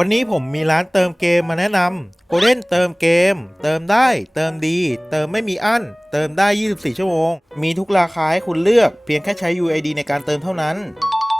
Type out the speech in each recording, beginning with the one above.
วันนี้ผมมีร้านเติมเกมมาแนะนำโกลเด้นเติมเกม เติมได้ เติมดี เติมไม่มีอั้น เติมได้ 24 ชั่วโมง มีทุกราคาให้คุณเลือก เพียงแค่ใช้ UID ในการเติมเท่านั้น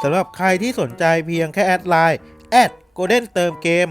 สำหรับใครที่สนใจเพียงแค่แอดไลน์แอดโกลเด้นเติมเกม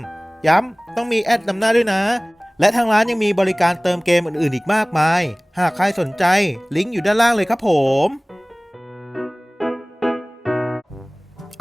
ย้ำต้องมีแอดนำหน้าด้วยนะ และทางร้านยังมีบริการเติมเกมอื่นๆอีกมากมาย หากใครสนใจลิงก์อยู่ด้านล่างเลยครับผม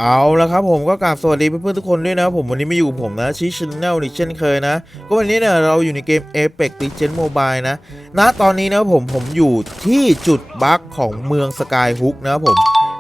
เอาละครับผมก็กราบสวัสดีเพื่อนๆทุกคนด้วยนะผมวันนี้มาอยู่ผมนะชิชแนลนี่เช่นเคยนะ ก็วันนี้เนี่ยเราอยู่ในเกม Apex Legends Mobile นะณตอนนี้นะผมผมอยู่ที่จุดบั๊กของเมืองสกายฮุกนะผม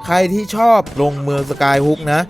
ใครที่ชอบลงเมืองสกายฮุกนะ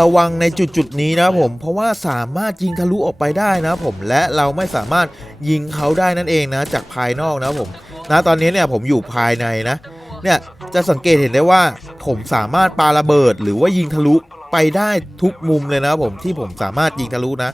ระวังในจุดจุดๆนี้นะผมเพราะว่าสามารถยิงทะลุออกไปได้นะผมและเราไม่สามารถยิงเขาได้นั่นเองนะจากภายนอกนะผมณตอนนี้เนี่ยผมอยู่ภายในนะ เนี่ยจะสังเกตเห็นได้ว่าผมสามารถปาระเบิดหรือว่ายิงทะลุไปได้ทุกมุมเลยนะผมที่ผมสามารถยิงทะลุนะ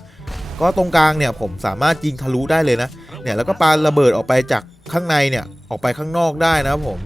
ก็ตรงกลางเนี่ยผมสามารถยิงทะลุได้เลยนะเนี่ยแล้วก็ปาระเบิดออกไปจากข้างในเนี่ยออกไปข้างนอกได้นะครับผม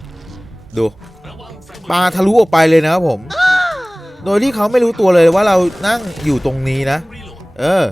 ดูปาทะลุออกไปเลยนะครับผม โดยที่เขาไม่รู้ตัวเลยว่าเรานั่งอยู่ตรงนี้นะ เออ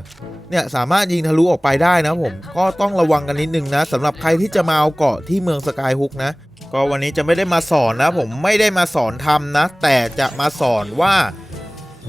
เนี่ยสามารถยิงทะลุออกไปได้นะผม ก็ต้องระวังกันนิดนึงนะสำหรับใครที่จะมาเอาเกาะที่เมืองสกายฮุกนะ ก็วันนี้จะไม่ได้มาสอนนะ ผมไม่ได้มาสอนทำนะ แต่จะมาสอนว่า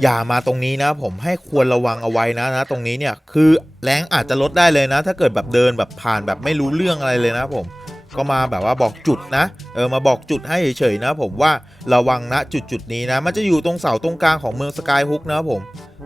อย่ามาตรงนี้นะ ผมให้ควรระวังเอาไว้นะนะ ตรงนี้เนี่ยคือแรงอาจจะลดได้เลยนะ ถ้าเกิดแบบเดินแบบผ่านแบบไม่รู้เรื่องอะไรเลยนะผม ก็มาแบบว่าบอกจุดนะ เออมาบอกจุดให้เฉยๆนะ ผมว่าระวังนะจุดจุดนี้นะ มันจะอยู่ตรงเสาตรงกลางของเมืองสกายฮุกนะผม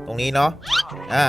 ตรงนี้เนาะ อ่า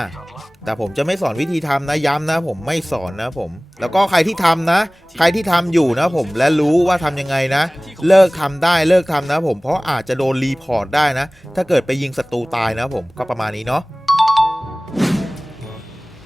แต่ผมจะไม่สอนวิธีทำนะย้ำนะ ผมไม่สอนนะผม แล้วก็ใครที่ทำนะ ใครที่ทำอยู่นะผมและรู้ว่าทำยังไงนะ เลิกทำได้เลิกทำนะผม เพราะอาจจะโดนรีพอร์ตได้นะ ถ้าเกิดไปยิงศัตรูตายนะผม ก็ประมาณนี้เนาะ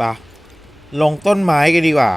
ปะลงต้นไม้กันดีกว่า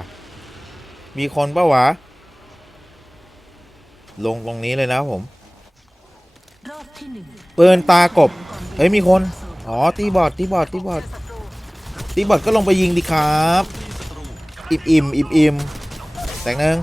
มีคนปะวะ ลงตรงนี้เลยนะผมรอบที่หนึ่งเปินตากบ เฮ้ยมีคน อ๋อตีบอดตีบอดตีบอดตีบอดก็ลงไปยิงดิครับอิ่มอิ่มอิ่มอิ่มแต่งหนึ่ง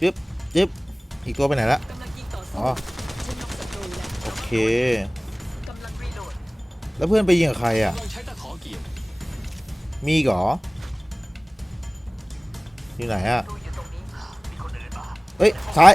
จึ๊บจึ๊บอีกตัวไปไหนละอ๋อโอเคแล้วเพื่อนไปยิงกับใครอะ มีอีกเหรออยู่ไหนอะ เฮ้ยซ้าย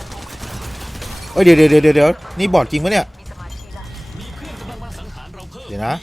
เฮ้ยเดี๋ยวเดี๋ยวเดี๋ยวเดี๋ยวนี่บอดจริงปะเนี่ยเดี๋ยวนะ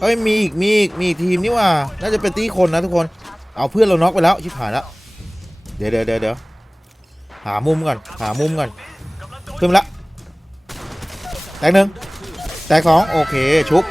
เฮ้ยมีอีกมีอีกมีทีมนี่ว่า น่าจะเป็นตีคนนะทุกคน เอาเพื่อนเราน็อกไปแล้วชิบหายแล้วเดี๋ยวเดี๋ยวเดี๋ยวเดี๋ยวหามุมก่อนหามุมก่อนขึ้นมาละแตกหนึ่งแตกสองโอเคชุบ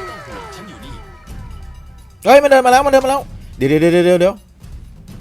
เฮ้ยมันเดินมาแล้วมันเดินมาแล้วเดี๋ยวเดี๋ยวเดี๋ยวเดี๋ยวเดี๋ยว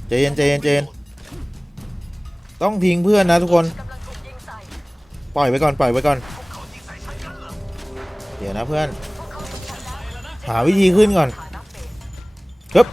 ใจเย็นใจเย็นใจเย็น ต้องทิ้งเพื่อนนะทุกคน ปล่อยไว้ก่อนปล่อยไว้ก่อน เดี๋ยวนะเพื่อน หาวิธีขึ้นก่อนฮึบ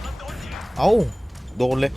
เอาโดนเลย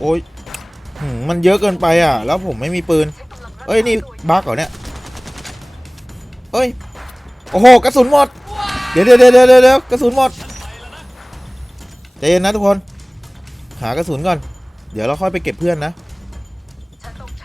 โอ้ยมันเยอะเกินไปอะ แล้วผมไม่มีปืน เอ้ย นี่บั๊กเหรอเนี่ย เอ้ย โอ้โห กระสุนหมด เดี๋ยวเดี๋ยวเดี๋ยวเดี๋ยวเดี๋ยวกระสุนหมดใจเย็นนะทุกคน หากระสุนก่อน เดี๋ยวเราค่อยไปเก็บเพื่อนนะ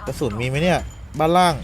กระสุนมีไหมเนี่ย บ้านล่าง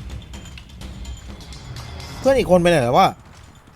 เพื่อนอีกคนไปไหนแล้ววะ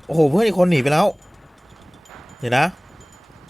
โอ้โห เพื่อนอีกคนหนีไปแล้ว เดี๋ยวนะ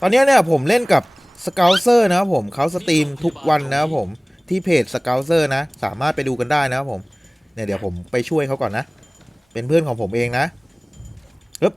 ตอนนี้เนี่ยผมเล่นกับสเกลเซอร์นะครับผมเขาสตรีมทุกวันนะครับผม ที่เพจสเกลเซอร์นะ สามารถไปดูกันได้นะครับผม เนี่ยเดี๋ยวผมไปช่วยเขาก่อนนะ เป็นเพื่อนของผมเองนะปึ๊บ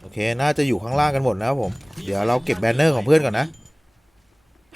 โอเค น่าจะอยู่ข้างล่างกันหมดนะครับผม เดี๋ยวเราเก็บแบนเนอร์ของเพื่อนก่อนนะ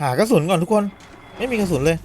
หากระสุนก่อนทุกคน ไม่มีกระสุนเลย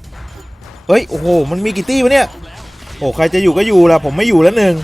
เฮ้ย โอ้โห มันมีกี่ตี้วะเนี่ย โอ้ใครจะอยู่ก็อยู่ละผมไม่อยู่แล้วหนึ่ง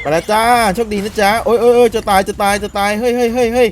ไปแล้วจ้า โชคดีนะจ๊ะโอ้ยโอ้ยโอ้ยจะตาย จะตาย จะตาย เฮ้ยเฮ้ยเฮ้ยเฮ้ย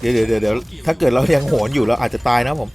เดี๋ยวเดี๋ยวเดี๋ยวเดี๋ยวถ้าเกิดเรายังโหนอยู่เราอาจจะตายนะผม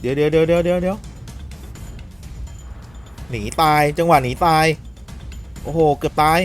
เดี๋ยวเดี๋ยวเดี๋ยวเดี๋ยวเดี๋ยวเดี๋ยวหนีตาย จังหวะหนีตาย โอ้โห เกือบตาย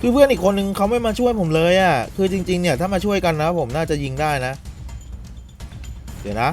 คือเพื่อนอีกคนนึงเขาไม่มาช่วยผมเลยอะ คือจริง ๆ เนี่ย ถ้ามาช่วยกันนะผมน่าจะยิงได้นะ เดี๋ยวนะ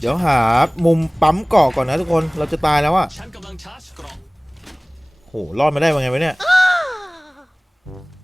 เดี๋ยวหามุมปั๊มเกาะก่อนนะทุกคนเราจะตายแล้วอะฉันกำลังชาร์จกรอบโหรอดมาได้ยังไงวะเนี่ย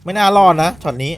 ไม่น่ารอดนะช็อตนี้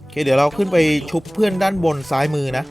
โอเคเดี๋ยวเราขึ้นไปชุบเพื่อนด้านบนซ้ายมือนะ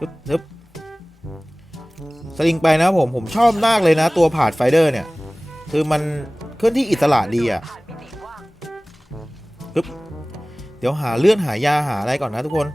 ฮึบฮึบสลิงไปนะผมผมชอบมากเลยนะ ตัวผาดไฟเดอร์เนี่ย คือมันเคลื่อนที่อิสระดีอะ่ะปึ๊บเดี๋ยวหาเลื่อนหายาหาอะไรก่อนนะทุกคน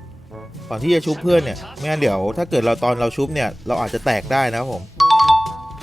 ก่อนที่จะชุบเพื่อนเนี่ยไม่งั้นเดี๋ยวถ้าเกิดเราตอนเราชุบเนี่ยเราอาจจะแตกได้นะครับผม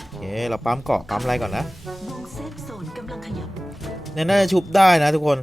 โอเคเราปั๊มเกาะปั๊มอะไรก่อนนะเนี่ยน่าจะชุบได้นะทุกคน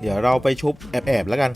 เดี๋ยวเราไปชุบแอบๆแล้วกัน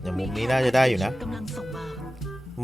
เดี๋ยวมุมนี้น่าจะได้อยู่นะ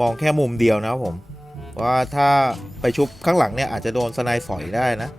มองแค่มุมเดียวนะครับผมว่าถ้าไปชุบข้างหลังเนี่ยอาจจะโดนสไนด์สอยได้นะ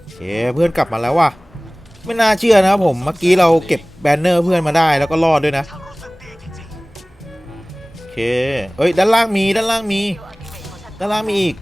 โอเคเพื่อนกลับมาแล้วว่ะ ไม่น่าเชื่อนะครับผม เมื่อกี้เราเก็บแบนเนอร์เพื่อนมาได้แล้วก็รอดด้วยนะ โอเค เอ้ย ด้านล่างมีด้านล่างมี ด้านล่างมีอีก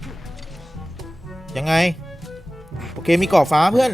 ยังไง โอเคมีเกาะฟ้าเพื่อน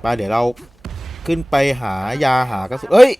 ไปเดี๋ยวเราขึ้นไปหายาหากระสุนเอ้ย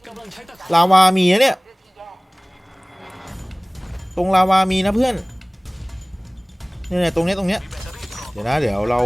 ลาวามีนะเนี่ย ตรงลาวามีนะเพื่อนเนี่ยตรงนี้ตรงเนี้ย เดี๋ยวนะ เดี๋ยวเรา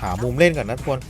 หามุมเล่นก่อนนะทุกคน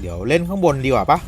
เดี๋ยวเล่นข้างบนดีกว่าปะ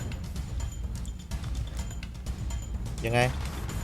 ยังไง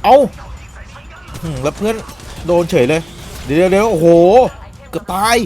เอาหึแล้วเพื่อนโดนเฉยเลย เดี๋ยวเดี๋ยวเดี๋ยวโอ้โห เกือบตาย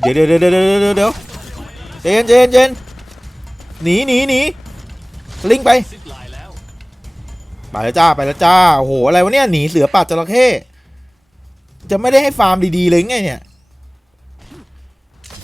เดี๋ยวเดี๋ยวเดี๋ยวเดี๋ยวเดี๋ยวเดี๋ยวเจนเจนเจนหนีหนีหนีลิงไป ไปแล้วจ้า ไปแล้วจ้า โอ้โห อะไรวะเนี่ย หนีเสือป่าจระเข้ จะไม่ได้ให้ฟาร์มดีๆเลยไงเนี่ย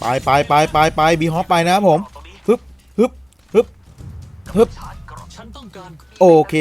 ไปไปไปไปไปบีฮอปไปนะครับผมฮึบฮึบฮึบฮึบโอเค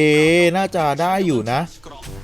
น่าจะได้อยู่นะ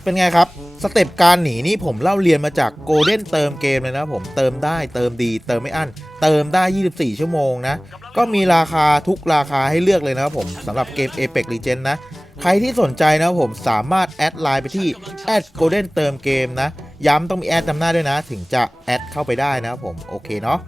เป็นไงครับ สเต็ปการหนีนี่ผมเล่าเรียนมาจากโกลเด้นเติมเกมเลยนะผมเติมได้เติมดีเติมไม่อั้นเติมได้ 24 ชั่วโมงนะ ก็มีราคาทุกราคาให้เลือกเลยนะครับผมสำหรับเกม Apex Legends นะ ใครที่สนใจนะผมสามารถแอดไลน์ไปที่แอดโกลเด้นเติมเกมนะ ย้ำต้องมีแอดนำหน้าด้วยนะ ถึงจะแอดเข้าไปได้นะครับผมโอเคเนาะ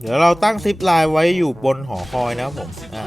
เดี๋ยวเราตั้งซิปไลน์ไว้อยู่บนหอคอยนะครับผมอ่า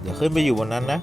เดี๋ยวขึ้นไปอยู่บนนั้นนะ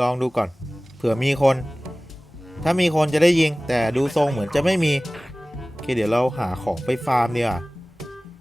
ลองดูก่อน เผื่อมีคน ถ้ามีคนจะได้ยิง แต่ดูทรงเหมือนจะไม่มีโอเคเดี๋ยวเราหาของไปฟาร์มเนี่ย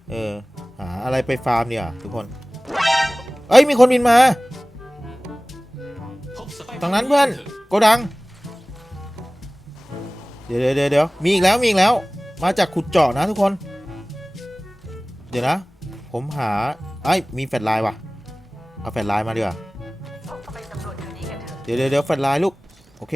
เออ หาอะไรไปฟาร์มเนี่ยทุกคน เอ้ยมีคนบินมาพบสไปทางนั้นเพื่อนโกดัง เดี๋ยวเดี๋ยวเดี๋ยวมีอีกแล้วมีอีกแล้ว มาจากขุดเจาะนะทุกคน เดี๋ยวนะ ผมหาไอ้มีแฟลชไลน์ว่ะ เอาแฟลชไลน์มาดีกว่าเดี๋ยวเดี๋ยวแฟลชไลน์ลูก โอเค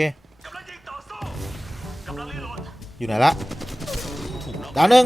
อยู่ไหนละดาวหนึ่ง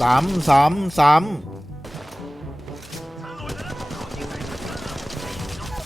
สามสามสาม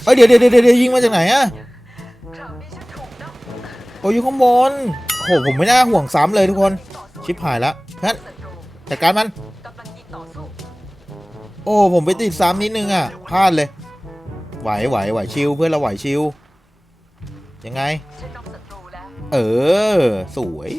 เอ้ยเดี๋ยวเดี๋ยวเดี๋ยวเดี๋ยวยิงมาจากไหนอะโอ้ยอยู่ข้างบน โอ้โหผมไม่น่าห่วงซ้ำเลยทุกคน ชิปหายแล้วงั้นจัดการมัน โอ้ ผมไปติดซ้ำนิดนึงอะพลาดเลย ไหวไหวไหวชิวเพื่อนเราไหวชิวยังไง เออ สวย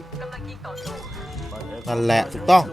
นั่นแหละถูกต้อง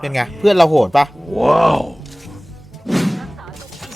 เป็นไง เพื่อนเราโหดปะว้าว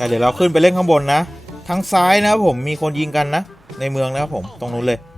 เดี๋ยวเราขึ้นไปเล่นข้างบนนะ ทางซ้ายนะครับผมมีคนยิงกันนะ ในเมืองนะครับผม ตรงนู้นเลยโอ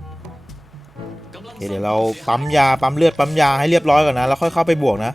เคเดี๋ยวเราปั๊มยาปั๊มเลือดปั๊มยาให้เรียบร้อยก่อนนะแล้วค่อยเข้าไปบวกนะ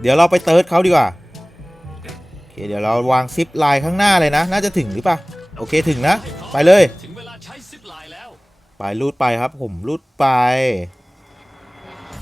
เดี๋ยวเราไปเติร์ดเขาดีกว่าโอเคเดี๋ยวเราวางซิปไลน์ข้างหน้าเลยนะ น่าจะถึงหรือปล่าโอเคถึงนะ ไปเลยถึงเวลาใช้ซิปไลน์แล้วไปรูดไปครับ ผมรูดไป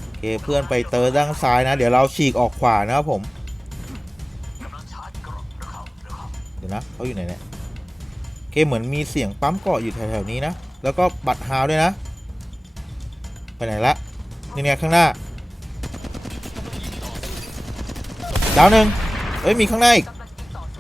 โอเคเพื่อนไปเติร์ดด้านซ้ายนะ เดี๋ยวเราฉีกออกขวานะครับผมเดี๋ยวนะเขาอยู่ไหนเนี่ยโอเคเหมือนมีเสียงปั๊มเกาะอยู่แถวๆนี้นะแล้วก็บัตรฮาวด้วยนะ ไปไหนละนี่เนี่ยข้างหน้า ดาวหนึ่งเอ้ยมีข้างหน้าอีก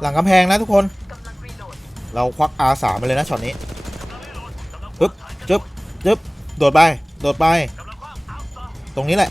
หลังกำแพงนะทุกคน เราควัก R3 มาเลยนะช็อตนี้ปึ๊บจึ๊บจึ๊บโดดไป โดดไป ตรงนี้แหละ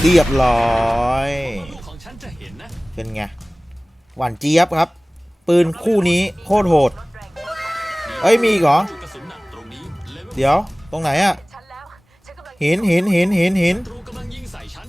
เรียบร้อย เป็นไง หวานเจี๊ยบครับ ปืนคู่นี้โคตรโหด เอ้ยมีอีกเหรอเลเวลเดี๋ยว ตรงไหนอะ หินหินหินหินหินศัตรูกำลังยิงใส่ฉัน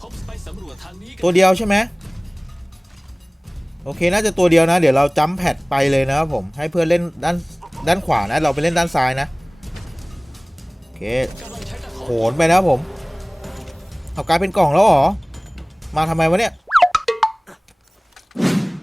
พบไปสำรวจทางนี้กันตัวเดียวใช่ไหมโอเคน่าจะตัวเดียวนะ เดี๋ยวเราจัมแพดไปเลยนะครับผมให้เพื่อนเล่นด้านด้านขวานะ เราไปเล่นด้านซ้ายนะโอเคกำลังใช้ตะขอโหนไปนะครับผมเอากลายเป็นกล่องแล้วหรอมาทำไมวะเนี่ย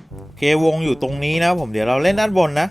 โอเควงอยู่ตรงนี้นะครับผมเดี๋ยวเราเล่นด้านบนนะ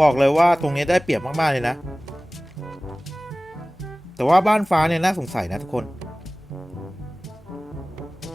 บอกเลยว่าตรงนี้ได้เปรียบมาก ๆ เลยนะ แต่ว่าบ้านฟ้าเนี่ยน่าสงสัยนะทุกคน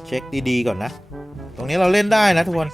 เช็คดีๆก่อนนะ ตรงนี้เราเล่นได้นะทุกคน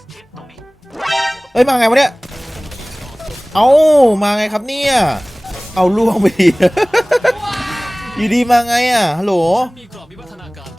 เอ้ยมาไงวะเนี่ย เอามาไงครับเนี่ย เอาล่วงไปดีอยู่ดีมาไงอะฮัลโหล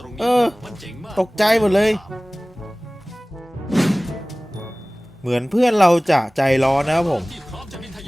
ตรงนี้เออมันเจ๋งมากตกใจหมดเลย เหมือนเพื่อนเราจะใจร้อนนะครับผม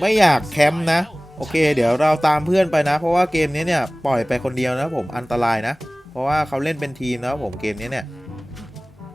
ไม่อยากแคมป์นะ โอเค เดี๋ยวเราตามเพื่อนไปนะ เพราะว่าเกมนี้เนี่ยปล่อยไปคนเดียวนะผมอันตรายนะ เพราะว่าเขาเล่นเป็นทีมนะผมเกมนี้เนี่ย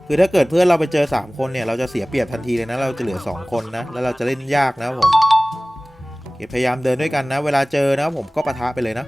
คือถ้าเกิดเพื่อนเราไปเจอ 3 คนเนี่ยเราจะเสียเปรียบทันทีเลยนะ เราจะเหลือ 2 คนนะ แล้วเราจะเล่นยากนะผมพยายามเดินด้วยกันนะ เวลาเจอนะผมก็ปะทะไปเลยนะ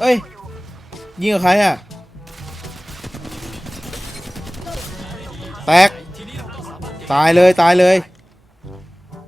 เอ้ยยิงกับใครอะแตกตายเลยตายเลย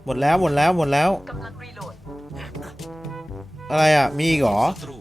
หมดแล้วหมดแล้วหมดแล้วอะไรอะ มีอีกเหรอ ศัตรู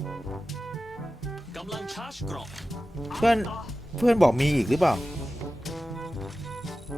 กำลังชาร์จกรอบเพื่อน เพื่อนบอกมีอีกหรือเปล่า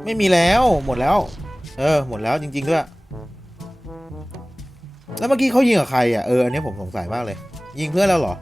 ไม่มีแล้วหมดแล้ว เออ หมดแล้วจริง ๆ ด้วย แล้วเมื่อกี้เขายิงกับใครอะ เออ อันนี้ผมสงสัยมากเลย ยิงเพื่อนแล้วเหรอ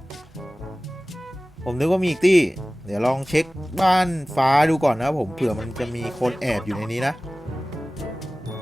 ผมนึกว่ามีอีกตี้ เดี๋ยวลองเช็คบ้านฟ้าดูก่อนนะครับผม เผื่อมันจะมีคนแอบอยู่ในนี้นะ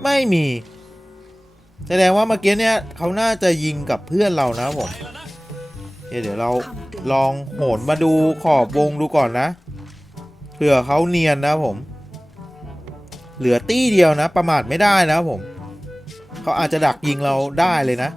ไม่มี แสดงว่าเมื่อกี้เนี่ยเขาน่าจะยิงกับเพื่อนเรานะผมเดี๋ยวเราลองโหนมาดูขอบวงดูก่อนนะเผื่อเขาเนียนนะผม เหลือตี้เดียวนะ ประมาทไม่ได้นะผมเขาอาจจะดักยิงเราได้เลยนะ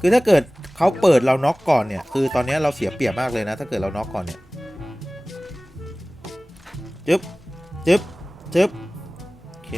คือถ้าเกิดเขาเปิดเราน็อกก่อนเนี่ย คือตอนนี้เราเสียเปรียบมากเลยนะ ถ้าเกิดเราน็อกก่อนเนี่ยจึ๊บจึ๊บจึ๊บโอเค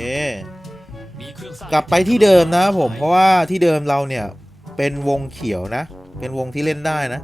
กลับไปที่เดิมนะผมเพราะว่าที่เดิมเราเนี่ยเป็นวงเขียวนะ เป็นวงที่เล่นได้นะ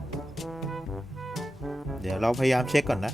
เดี๋ยวเราพยายามเช็คก่อนนะ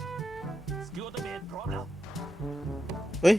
เฮ้ย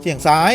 เสียงซ้าย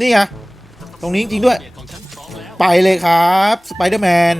นี่ไงตรงนี้จริงด้วย ไปเลยครับสไปเดอร์แมน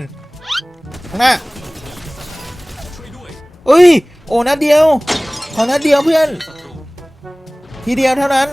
ข้างหน้าเอ้ย โอ้นัดเดียว ขอนัดเดียวเพื่อน ทีเดียวเท่านั้น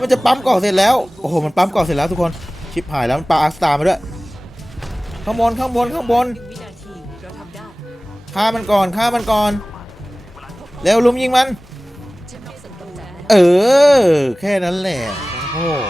มันจะปั๊มก่อนเสร็จแล้ว โอ้โห มันปั๊มก่อนเสร็จแล้วทุกคน ชิปหายแล้ว มันปาอาร์สตาร์มาด้วย ข้างบน ข้างบน ข้างบน ฆ่ามันก่อน ฆ่ามันก่อน เร็วลุมยิงมัน เออ แค่นั้นแหละ โอ้โห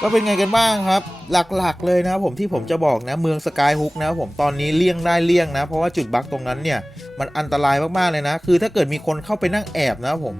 ก็เป็นไงกันบ้างครับ หลักๆเลยนะครับผมที่ผมจะบอกนะ เมืองสกายฮุกนะครับผมตอนนี้เลี่ยงได้เลี่ยงนะ เพราะว่าจุดบั๊กตรงนั้นเนี่ย มันอันตรายมากๆเลยนะ คือถ้าเกิดมีคนเข้าไปนั่งแอบนะครับผม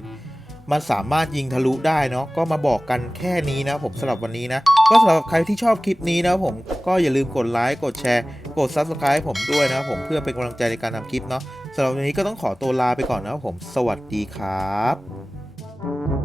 มันสามารถยิงทะลุได้เนาะก็มาบอกกันแค่นี้นะผมสำหรับวันนี้นะ ก็สำหรับใครที่ชอบคลิปนี้นะผมก็อย่าลืมกดไลค์กดแชร์ กด Subscribe ผมด้วยนะผมเพื่อเป็นกำลังใจในการทำคลิปเนาะสำหรับวันนี้ก็ต้องขอตัวลาไปก่อนนะผม สวัสดีครับ